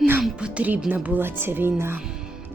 Нам потрібна була ця війна.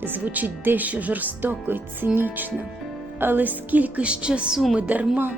Звучить дещо жорстоко і цинічно, але скільки ж часу ми дарма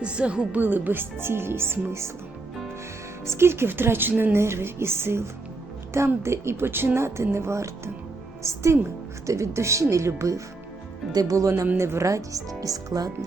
загубили без цілі й смислу, скільки втрачено нервів і сил, там, де і починати не варто, з тими, хто від душі не любив, де було нам не в радість і складно,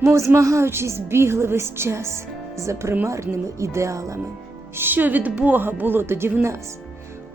мов змагаючись, бігли весь час за примарними ідеалами. Що від Бога було тоді в нас?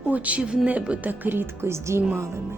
Очі в небо так рідко здіймали ми.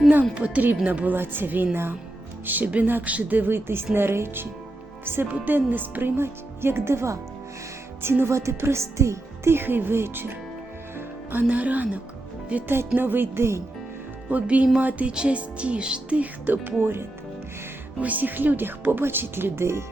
Нам потрібна була ця війна, щоб інакше дивитись на речі, все буденне сприймать, як дива, цінувати простий, тихий вечір, а на ранок вітать новий день, обіймати частіш тих, хто поряд, в усіх людях побачить людей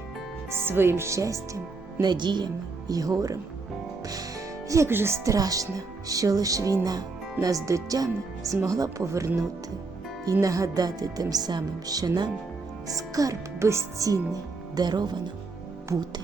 своїм щастям, надіями й горем. Як же страшно, що лиш війна нас до тями змогла повернути і нагадати тим самим, що нам скарб безцінний даровано бути.